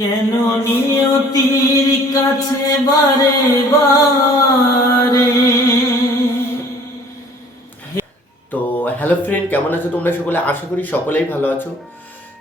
কেন নিয়তির কাছে বারে বারে? তো হ্যালো ফ্রেন্ড কেমন আছো তোমরা সকলে? আশা করি সকলেই ভালো আছো।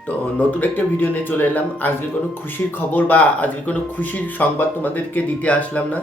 তো নতুন একটা ভিডিও নিয়ে চলে এলাম। আজকে কোনো খুশির খবর বা আজকে কোনো খুশির সংবাদ তোমাদেরকে দিতে আসলাম না।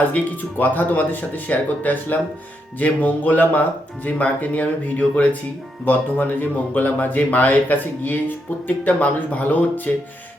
আজকে কিছু কথা তোমাদের সাথে শেয়ার করতে আসলাম। যে মঙ্গলা মা, যে মাকে নিয়ে আমি ভিডিও করেছি, বর্ধমানে যে মঙ্গলা মা, যে মায়ের কাছে গিয়ে প্রত্যেকটা মানুষ ভালো হচ্ছে,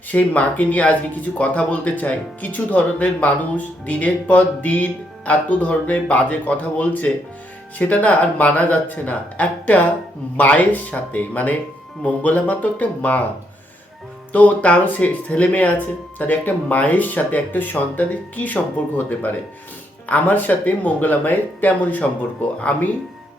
সেই মাকে নিয়ে আজকে কিছু কথা বলতে চাই। কিছু ধরনের মানুষ দিনের পর দিন এত ধরনের বাজে কথা বলছে, সেটা না আর মানা যাচ্ছে না। একটা মায়ের সাথে মানে মঙ্গলা মা তো একটা মা তো তার ছেলে মেয়ে আছে তাহলে একটা মায়ের সাথে একটা সন্তানের কি সম্পর্ক হতে পারে? আমার সাথে মঙ্গলা মায়ের তেমন সম্পর্ক। আমি,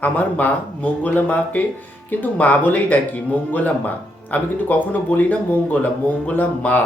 আমার মা মঙ্গলা মাকে কিন্তু মা বলেই ডাকি, মঙ্গলা মা। আমি কিন্তু কখনো বলি না মঙ্গলা মঙ্গলা মা।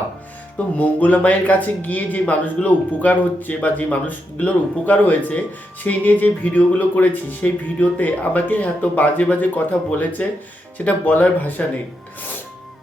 তো মঙ্গলা মায়ের কাছে গিয়ে যে মানুষগুলো উপকার হচ্ছে বা যে মানুষগুলোর উপকার হয়েছে, সেই নিয়ে যে ভিডিওগুলো করেছি, সেই ভিডিওতে আমাকে এত বাজে বাজে কথা বলেছে, সেটা বলার ভাষা নেই।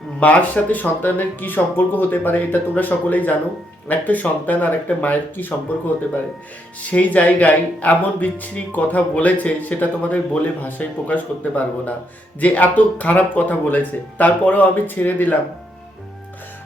মার সাথে সন্তানের কি সম্পর্ক হতে পারে এটা তোমরা সকলেই জানো। একটা সন্তান আর একটা মায়ের কি সম্পর্ক হতে পারে? সেই জায়গায় এমন বিচ্ছিরি কথা বলেছে সেটা তোমাদের বলে ভাষায় প্রকাশ করতে পারব না। যে এত খারাপ কথা বলেছে। তারপরেও আমি ছেড়ে দিলাম।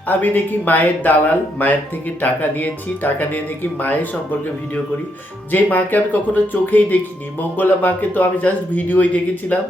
আমি নাকি মায়ের দালাল, মায়ের থেকে টাকা নিয়েছি, টাকা নিয়ে নাকি মায়ের সম্পর্কে ভিডিও করি। যে মাকে আমি কখনো চোখেই দেখিনি। মঙ্গলা মাকে তো আমি জাস্ট ভিডিওই দেখেছিলাম।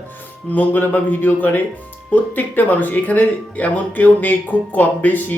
মঙ্গলা মা ভিডিও করে। প্রত্যেকটা মানুষ, এখানে এমন কেউ নেই, খুব কম বেশি।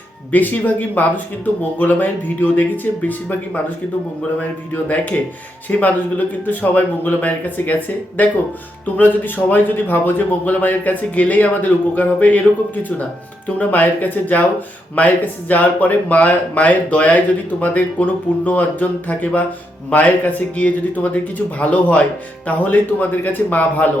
বেশিরভাগই মানুষ কিন্তু মঙ্গলা মায়ের ভিডিও দেখেছে, বেশিরভাগই মানুষ কিন্তু মঙ্গলা মায়ের ভিডিও দেখে। সেই মানুষগুলো কিন্তু সবাই মঙ্গলা মায়ের কাছে গেছে। দেখো তোমরা যদি সবাই যদি ভাবো যে মঙ্গলা মায়ের কাছে গেলেই আমাদের উপকার হবে, এরকম কিছু না। তোমরা মায়ের কাছে যাও। মায়ের কাছে যাওয়ার পরে মা, মায়ের দয়ায় যদি তোমাদের কোনো পুণ্য অর্জন থাকে বা মায়ের কাছে গিয়ে যদি তোমাদের কিছু ভালো হয়, তাহলেই তোমাদের কাছে মা ভালো।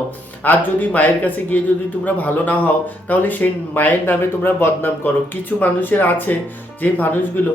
আর যদি মায়ের কাছে গিয়ে যদি তোমরা ভালো না হও, তাহলে সেই মায়ের নামে তোমরা বদনাম করো। কিছু মানুষের আছে যে মানুষগুলো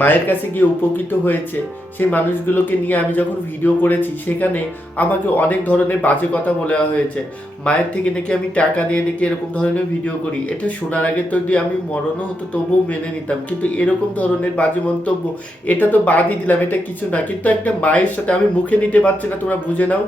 মায়ের কাছে গিয়ে উপকৃত হয়েছে, সেই মানুষগুলোকে নিয়ে আমি যখন ভিডিও করেছি, সেখানে আমাকে অনেক ধরনের বাজে কথা বলা হয়েছে। মায়ের থেকে নাকি আমি টাকা নিয়ে নাকি এরকম ধরনের ভিডিও করি। এটা শোনার আগে তো যদি আমি মরণও হতো, তবুও মেনে নিতাম। কিন্তু এরকম ধরনের বাজে মন্তব্য, এটা তো বাদই দিলাম, এটা কিছু না। কিন্তু একটা মায়ের সাথে আমি মুখে নিতে পারছি না, তোমরা বুঝে নাও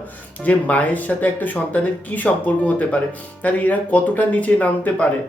যে মায়ের সাথে একটা সন্তানের কি সম্পর্ক হতে পারে? তাহলে এরা কতটা নিচে নামতে পারে?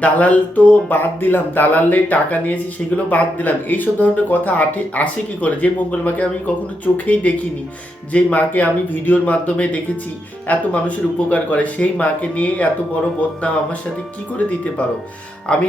দালাল তো বাদ দিলাম দালালে টাকা নিয়েছি, সেগুলো বাদ দিলাম। এইসব ধরনের কথা আঠে, আসে কি করে? যে মঙ্গল মাকে আমি কখনো চোখেই দেখিনি, যে মাকে আমি ভিডিওর মাধ্যমে দেখেছি, এত মানুষের উপকার করে, সেই মাকে নিয়ে এত বড় বদনাম আমার সাথে কি করে দিতে পারো? আমি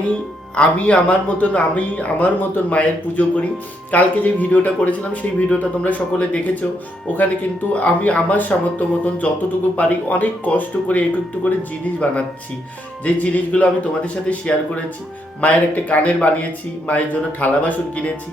আমি, আমার মতন, আমি, আমার মতন মায়ের পুজো করি। কালকে যে ভিডিওটা করেছিলাম, সেই ভিডিওটা তোমরা সকলে দেখেছ। ওখানে কিন্তু আমি আমার সামর্থ্য মতন যতটুকু পারি, অনেক কষ্ট করে একটু একটু করে জিনিস বানাচ্ছি। যে জিনিসগুলো আমি তোমাদের সাথে শেয়ার করেছি, মায়ের একটা কানের বানিয়েছি, মায়ের জন্য থালা বাসন কিনেছি,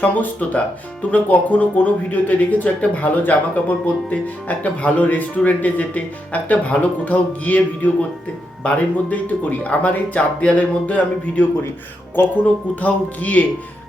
সমস্তটা। তোমরা কখনো কোনো ভিডিওতে দেখেছ একটা ভালো জামা কাপড় পরতে, একটা ভালো রেস্টুরেন্টে যেতে, একটা ভালো কোথাও গিয়ে ভিডিও করতে? বাড়ির মধ্যেই তো করি। আমার এই চার দেয়ালের মধ্যে আমি ভিডিও করি। কখনো কোথাও গিয়ে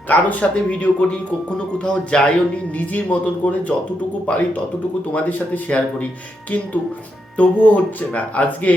কারোর সাথে ভিডিও করি, কখনো কোথাও যাইও নি, নিজের মতন করে যতটুকু পারি ততটুকু তোমাদের সাথে শেয়ার করি। কিন্তু তবুও হচ্ছে না। আজকে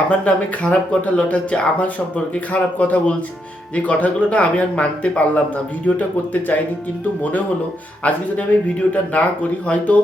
আমার নামে খারাপ কথা লটাচ্ছে, আমার সম্পর্কে খারাপ কথা বলছে। যে কথাগুলো না আমি আর মানতে পারলাম না। ভিডিওটা করতে চাইনি, কিন্তু মনে হলো আজকে যদি আমি ভিডিওটা না করি, হয়তো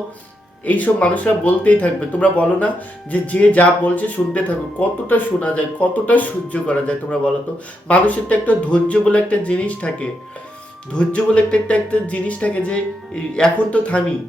এইসব মানুষরা বলতেই থাকবে। তোমরা বলো না যে যে যা বলছে শুনতে থাকো। কতটা শোনা যায়, কতটা সহ্য করা যায় তোমরা বলো তো? মানুষের তো একটা ধৈর্য বলে একটা জিনিস থাকে। ধৈর্য বলে একটা একটা জিনিস থাকে যে এখন তো থামি।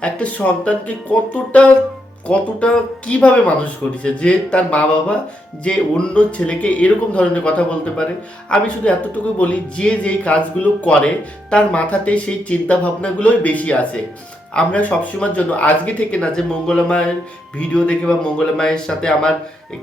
একটা সন্তানকে কতটা কতটা কীভাবে মানুষ করেছে? যে তার মা বাবা, যে অন্য ছেলেকে এরকম ধরনের কথা বলতে পারে। আমি শুধু এতটুকু বলি, যে যেই কাজগুলো করে, তার মাথাতে সেই চিন্তা ভাবনাগুলোই বেশি আছে আমরা সবসময়ের জন্য, আজকে থেকে না যে মঙ্গলা মায়ের ভিডিও দেখে বা মঙ্গলা মায়ের সাথে আমার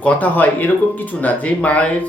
কথা হয়, এরকম কিছু না। যে মায়ের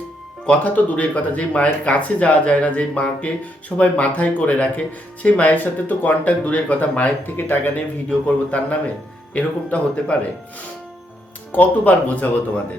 কথা তো দূরের কথা, যে মায়ের কাছে যাওয়া যায় না, যে মাকে সবাই মাথায় করে রাখে, সেই মায়ের সাথে তো কন্ট্যাক্ট দূরের কথা, মায়ের থেকে টাকা নিয়ে ভিডিও করব তার নামে, এরকমটা হতে পারে। কতবার বোঝাবো তোমাদের?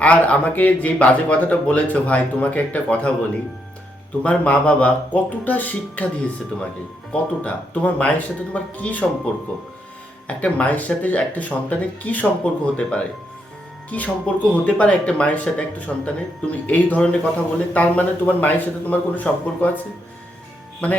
আর আমাকে যে বাজে কথাটা বলেছ, ভাই, তোমাকে একটা কথা বলি। তোমার মা বাবা কতটা শিক্ষা দিয়েছে তোমাকে? কতটা? তোমার মায়ের সাথে তোমার কি সম্পর্ক? একটা মায়ের সাথে একটা সন্তানের কি সম্পর্ক হতে পারে? কি সম্পর্ক হতে পারে একটা মায়ের সাথে একটা সন্তানের? তুমি এই ধরনের কথা বলে, তার মানে তোমার মায়ের সাথে তোমার কোনো সম্পর্ক আছে? মানে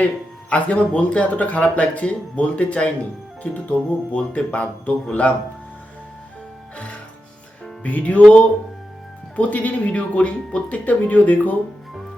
আজকে আমার বলতে এতটা খারাপ লাগছে, বলতে চাইনি, কিন্তু তবু বলতে বাধ্য হলাম। ভিডিও, প্রতিদিন ভিডিও করি, প্রত্যেকটা ভিডিও দেখো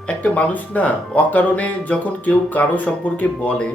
একটা মানুষ না অকারণে যখন কেউ কারও সম্পর্কে বলে,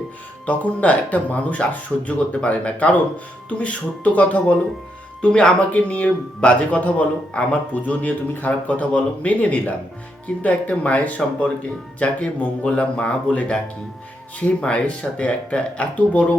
তখন না একটা মানুষ আর সহ্য করতে পারে না। কারণ তুমি সত্য কথা বলো, তুমি আমাকে নিয়ে বাজে কথা বলো, আমার পুজো নিয়ে তুমি খারাপ কথা বলো, মেনে নিলাম। কিন্তু একটা মায়ের সম্পর্কে যাকে মঙ্গলা মা বলে ডাকি, সেই মায়ের সাথে একটা এত বড়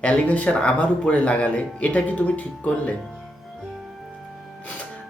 অ্যালিগেশন আমার উপরে লাগালে এটা কি তুমি ঠিক করলে?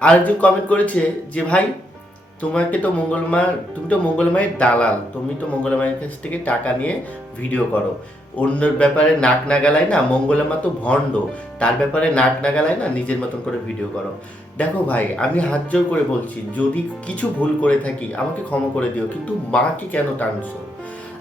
আরেকজন কমেন্ট করেছে যে, ভাই তোমাকে তো মঙ্গলমা তুমি তো মঙ্গলমায়ের দালাল। তুমি তো মঙ্গলমায়ের কাছ থেকে টাকা নিয়ে ভিডিও করো। অন্যের ব্যাপারে নাক নাগালায় না, মঙ্গলমা তো ভণ্ড। তার ব্যাপারে নাক নাগালায় না, নিজের মতন করে ভিডিও করো। দেখো ভাই, আমি হাত জোর করে বলছি, যদি কিছু ভুল করে থাকি, আমাকে ক্ষমা করে দিও, কিন্তু মাকে কেন টানছো?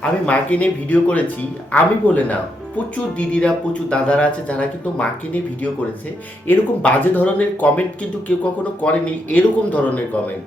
আমি মাকে নিয়ে ভিডিও করেছি, আমি বলে না প্রচুর দিদিরা, প্রচুর দাদারা আছে যারা কিন্তু মাকে নিয়ে ভিডিও করেছে। এরকম বাজে ধরনের কমেন্ট কিন্তু কেউ কখনো করেনি, এরকম ধরনের কমেন্ট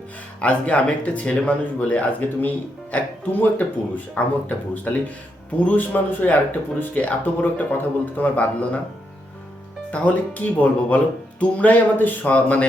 আজকে আমি একটা ছেলে মানুষ বলে, আজকে তুমি এক, তুমিও একটা পুরুষ, আমিও একটা পুরুষ। তাহলে পুরুষ মানুষ হয়ে আরেকটা পুরুষকে এত বড় একটা কথা বলতে তোমার বাঁধলো না? তাহলে কি বলব বলো? তোমরাই আমাদের মানে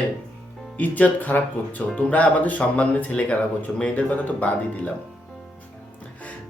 ইজ্জত খারাপ করছ তোমরা আমাদের সম্মানের ছেলে খারাপ করছ? মেয়েদের কথা তো বাদই দিলাম।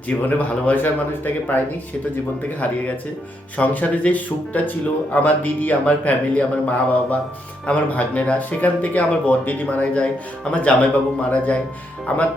জীবনে ভালোবাসার মানুষটাকে পাইনি, সে তো জীবন থেকে হারিয়ে গেছে। সংসারে যে সুখটা ছিল, আমার দিদি, আমার ফ্যামিলি আমার মা বাবা, আমার ভাগ্নেরা, সেখান থেকে আমার বর দিদি মারা যায়, আমার জামাইবাবু মারা যায়। আমার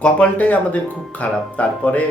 কপালটাই আমাদের খুব খারাপ। তারপরে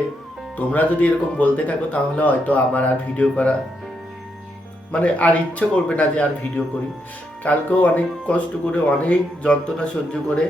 তোমরা যদি এরকম বলতে থাকো, তাহলে হয়তো আমার আর ভিডিও করা মানে আর ইচ্ছা করবে না যে আর ভিডিও করি। কালকেও অনেক কষ্ট করে, অনেক যন্ত্রণা সহ্য করে,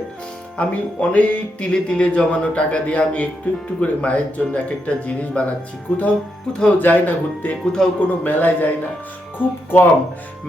আমি অনেক তিলে তিলে জমানো টাকা দিয়ে আমি একটু একটু করে মায়ের জন্য এক একটা জিনিস বানাচ্ছি। কোথাও কোথাও যাই না ঘুরতে, কোথাও কোনো মেলায় যাই না, খুব কম।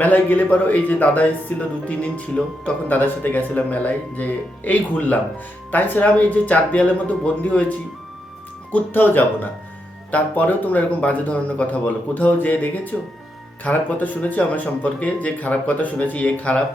মেলায় গেলে পারো, এই যে দাদা এসেছিল, দু, তিন দিন ছিল, তখন দাদার সাথে গেছিলাম মেলায়, যে এই ঘুরলাম। তাই ছাড়া আমি এই যে চার দেয়ালের মতো বন্দি হয়েছি, কোথাও যাব না। তারপরেও তোমরা এরকম বাজে ধরনের কথা বলো, কোথাও যেয়ে দেখেছ? খারাপ কথা শুনেছি, আমার সম্পর্কে যে খারাপ কথা শুনেছি, এ খারাপ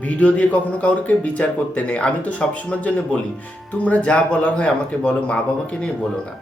ভিডিও দিয়ে কখনো কাউকে বিচার করতে নেই। আমি তো সবসময়ের জন্য বলি, তোমরা যা বলার হয় আমাকে বলো, মা বাবাকে নিয়ে বলো না।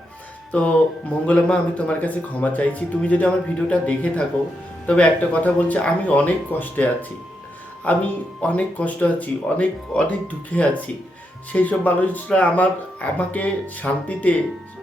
তো মঙ্গলমা, আমি তোমার কাছে ক্ষমা চাইছি। তুমি যদি আমার ভিডিওটা দেখে থাকো, তবে একটা কথা বলছি, আমি অনেক কষ্টে আছি। আমি অনেক কষ্ট আছি, অনেক অনেক দুঃখে আছি। সেই সব মানুষরা আমার, আমাকে শান্তিতে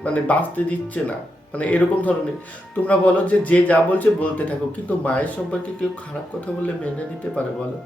মানে বাঁচতে দিচ্ছে না। মানে এরকম ধরনের। তোমরা বলো যে যে যা বলছে বলতে থাকো, কিন্তু মায়ের সম্পর্কে কেউ খারাপ কথা বললে মেনে নিতে পারে বলো?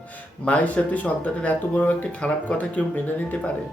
মায়ের সাথে সন্তানের এত বড় একটা খারাপ কথা কেউ মেনে নিতে পারে?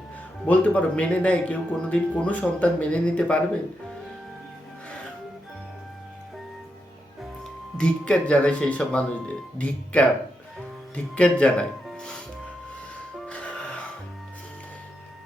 বলতে পারো, মেনে নেয়, কেউ কোনোদিন কোনো সন্তান মেনে নিতে পারবে? ধিক্কার জানায় সেই সব মানুষদের, ধিক্কার ধিক্কার জানায়।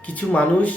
কিছু মানুষ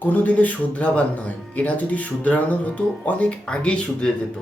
কোনোদিনও শুধরাবার নয়। এরা যদি শুধরানোর হতো, অনেক আগেই শুধরে যেত।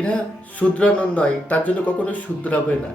এরা শুধরানোর নয়, তার জন্য কখনো শুধরাবে না।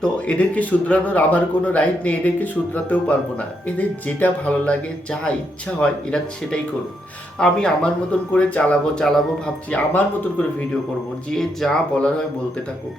তো এদেরকে শুধরানোর আবার কোনো রাইট নেই, এদেরকে শুধরাতেও পারব না। এদের যেটা ভালো লাগে, যা ইচ্ছা হয়, এরা সেটাই করুক। আমি আমার মতন করে চালাবো চালাবো ভাবছি, আমার মতন করে ভিডিও করব, যে যা বলার হয় বলতে থাকুক।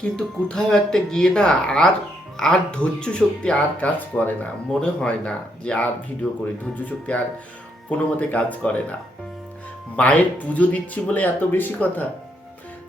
কিন্তু কোথাও একটা গিয়ে না, আর আর ধৈর্য শক্তি আর কাজ করে না। মনে হয় না যে আর ভিডিও করি, ধৈর্য শক্তি আর কোনো মতে কাজ করে না। মায়ের পুজো দিচ্ছি বলে এত বেশি কথা?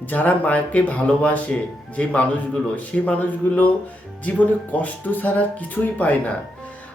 যারা মাকে ভালোবাসে, যে মানুষগুলো সেই মানুষগুলো জীবনে কষ্ট ছাড়া কিছুই পায় না।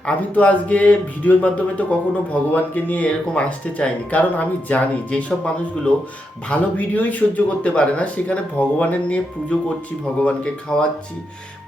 আমি তো আজকে ভিডিওর মাধ্যমে তো কখনো ভগবানকে নিয়ে এরকম আসতে চাইনি। কারণ আমি জানি যেসব মানুষগুলো ভালো ভিডিওই সহ্য করতে পারে না, সেখানে ভগবানের নিয়ে পুজো করছি, ভগবানকে খাওয়াচ্ছি,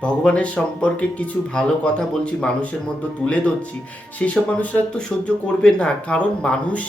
ভগবানের সম্পর্কে কিছু ভালো কথা বলছি, মানুষের মধ্যে তুলে ধরছি সেই সব মানুষরা তো সহ্য করবে না। কারণ মানুষ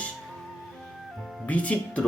বিচিত্র,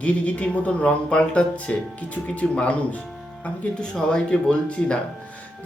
গিরগিটির মতন রং পাল্টাচ্ছে, কিছু কিছু মানুষ। আমি কিন্তু সবাইকে বলছি না।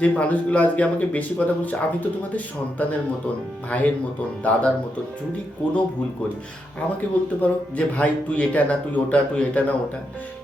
যে মানুষগুলো আজকে আমাকে বেশি কথা বলছে, আমি তো তোমাদের সন্তানের মতন, ভাইয়ের মতন, দাদার মতন, যদি কোনো ভুল করি, আমাকে বলতে পারো যে, ভাই, তুই এটা না, তুই ওটা, তুই এটা না, ওটা।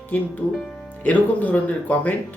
কিন্তু এরকম ধরনের কমেন্ট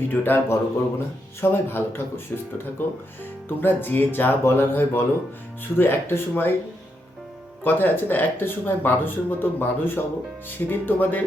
ভিডিওটা আর বড় করব না। সবাই ভালো থাকো, সুস্থ থাকো। তোমরা যে যা বলার হয় বলো। শুধু একটা সময় কথায় আছে না, একটা সময় মানুষের মতো মানুষ হব, সেদিন তোমাদের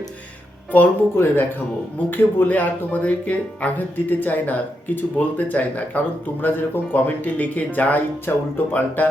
কর্ম করে দেখাবো। মুখে বলে আর তোমাদেরকে আঘাত দিতে চাই না, কিছু বলতে চাই না। কারণ তোমরা যেরকম কমেন্টে লিখে যা ইচ্ছা উল্টো পাল্টা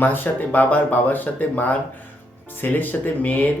মার সাথে বাবার বাবার সাথে মার, ছেলের সাথে মেয়ের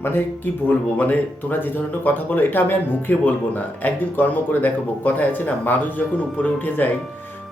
মানে কি বলব? মানে তোমরা যে ধরনের কথা বলো, এটা আমি আর মুখে বলব না। একদিন কর্ম করে দেখাবো। কথা আছে না, মানুষ যখন উপরে উঠে যায়,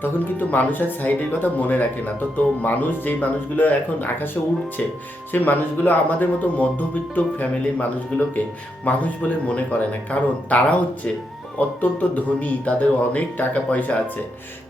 তখন কিন্তু মানুষের সাইডের কথা মনে রাখে না। তো তো মানুষ, যেই মানুষগুলো এখন আকাশে উঠছে সেই মানুষগুলো আমাদের মতো মধ্যবিত্ত ফ্যামিলির মানুষগুলোকে মানুষ বলে মনে করে না। কারণ তারা হচ্ছে অত্যন্ত ধনী, তাদের অনেক টাকা পয়সা আছে।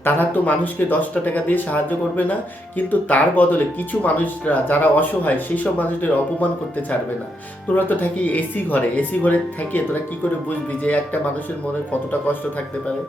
তারা তো মানুষকে দশটা টাকা দিয়ে সাহায্য করবে না, কিন্তু তার বদলে কিছু মানুষরা, যারা অসহায় সেই সব মানুষদের অপমান করতে ছাড়বে না। তোরা তো থাকি এসি ঘরে এসি ঘরে থাকিয়ে তোরা কি করে বুঝবি যে একটা মানুষের মনে কতটা কষ্ট থাকতে পারে?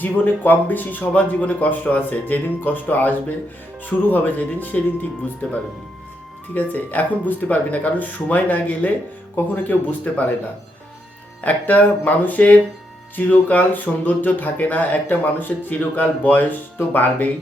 জীবনে কম বেশি সবার জীবনে কষ্ট আছে, যেদিন কষ্ট আসবে, শুরু হবে যেদিন, সেদিন ঠিক বুঝতে পারবি। ঠিক আছে? এখন বুঝতে পারবি না, কারণ সময় না গেলে কখনো কেউ বুঝতে পারে না। একটা মানুষের চিরকাল সৌন্দর্য থাকে না, একটা মানুষের চিরকাল বয়স তো বাড়বেই,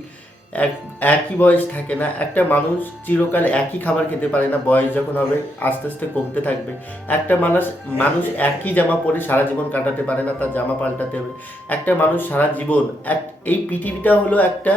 এক, একই বয়স থাকে না, একটা মানুষ চিরকাল একই খাবার খেতে পারে না, বয়স যখন হবে আস্তে আস্তে কমতে থাকবে, একটা মানুষ মানুষ একই জামা পরে সারা জীবন কাটাতে পারে না, তার জামা পাল্টাতে হবে, একটা মানুষ সারা জীবন, এক, এই পৃথিবীটা হলো একটা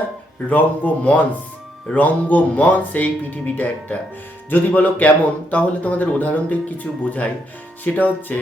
রঙ্গমঞ্চ রঙ্গমঞ্চ এই পৃথিবীটা একটা, যদি বলো কেমন, তাহলে তোমাদের উদাহরণ দিয়ে কিছু বোঝাই, সেটা হচ্ছে,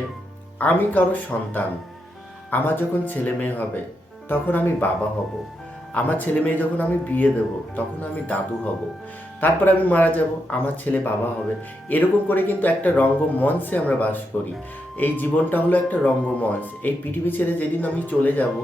আমি কারও সন্তান আমার যখন ছেলে মেয়ে হবে, তখন আমি বাবা হব। আমার ছেলে মেয়ে যখন আমি বিয়ে দেব, তখন আমি দাদু হব। তারপর আমি মারা যাব, আমার ছেলে বাবা হবে। এরকম করে কিন্তু একটা রঙ্গমঞ্চে আমরা বাস করি। এই জীবনটা হলো একটা রঙ্গমঞ্চ। এই পৃথিবী ছেড়ে যেদিন আমি চলে যাব,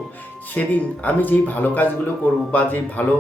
সেদিন আমি যেই ভালো কাজগুলো করব বা যে ভালো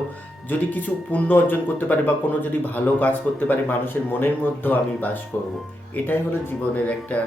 যদি কিছু পুণ্য অর্জন করতে পারি বা কোনো যদি ভালো কাজ করতে পারি, মানুষের মনের মধ্যেও আমি বাস করব। এটাই হলো জীবনের একটা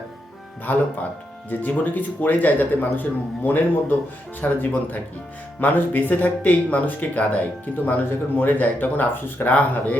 ভালো পাঠ। যে জীবনে কিছু করে যায় যাতে মানুষের মনের মধ্যে সারা জীবন থাকি। মানুষ বেঁচে থাকতেই মানুষকে কাঁদায়, কিন্তু মানুষ যখন মরে যায় তখন আফসোস করে আহারে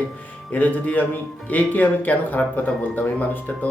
এরা যদি আমি, একে আমি কেন খারাপ কথা বলতাম? এই মানুষটা তো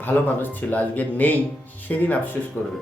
ভালো মানুষ ছিল, আজকে নেই, সেদিন আফসোস করবে।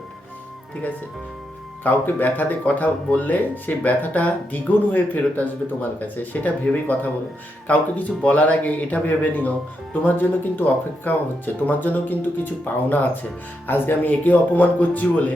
ঠিক আছে? কাউকে ব্যথাতে কথা বললে সেই ব্যথাটা দ্বিগুণ হয়ে ফেরত আসবে তোমার কাছে, সেটা ভেবেই কথা বলো। কাউকে কিছু বলার আগে এটা ভেবে নিও, তোমার জন্য কিন্তু অপেক্ষাও হচ্ছে, তোমার জন্য কিন্তু কিছু পাওনা আছে। আজকে আমি একে অপমান করছি বলে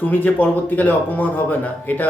তুমি যে পরবর্তীকালে অপমান হবে না, এটা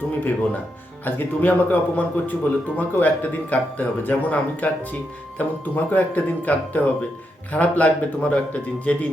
তুমি ভেবো না। আজকে তুমি আমাকে অপমান করছ বলে তোমাকেও একটা দিন কাটতে হবে, যেমন আমি কাটছি, তেমন তোমাকেও একটা দিন কাটতে হবে। খারাপ লাগবে তোমারও একটা দিন, যেদিন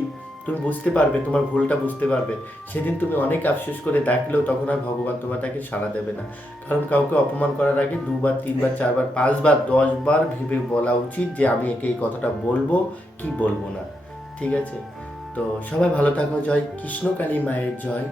তুমি বুঝতে পারবে, তোমার ভুলটা বুঝতে পারবে। সেদিন তুমি অনেক আফসোস করে দেখলেও তখন আর ভগবান তোমার তাকে সাড়া দেবে না। কারণ কাউকে অপমান করার আগে দুবার, তিনবার, চারবার, পাঁচবার, দশবার ভেবে বলা উচিত যে আমি একে এই কথাটা বলব কি বলব না। ঠিক আছে? তো সবাই ভালো থাকো। জয় কৃষ্ণকালী মায়ের জয়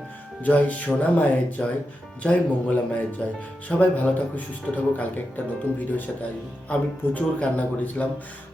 জয় সোনা মায়ের জয় জয় মঙ্গলা মায়ের জয়। সবাই ভালো থাকো, সুস্থ থাকো। কালকে একটা নতুন ভিডিওর সাথে আসব। আমি প্রচুর কান্না করেছিলাম।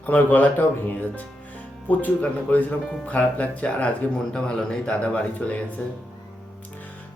আমার গলাটাও ভেঙে যাচ্ছে। প্রচুর কান্না করেছিলাম, খুব খারাপ লাগছে, আর আজকে মনটা ভালো নেই, দাদা বাড়ি চলে গেছে।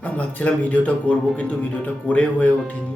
আমি ভাবছিলাম ভিডিওটা করব, কিন্তু ভিডিওটা করে হয়ে ওঠেনি।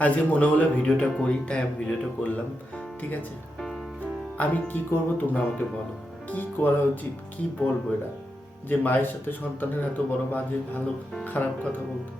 আজকে মনে হলো ভিডিওটা করি, তাই আমি ভিডিওটা করলাম, ঠিক আছে? আমি কি করব তোমরা আমাকে বলো। কি করা উচিত, কি বলব এরা? যে মায়ের সাথে সন্তানের এত বড় বাজে ভালো, খারাপ কথা বলতো।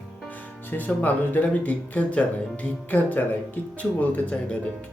সেসব মানুষদের আমি ধিক্ষার জানাই ধিক্ষার জানাই, কিচ্ছু বলতে চাই না এদেরকে।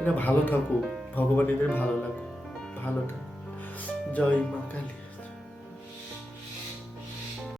এরা ভালো থাকুক, ভগবান এদের ভালো লাগুক ভালো থাকুক জয় মা কালী।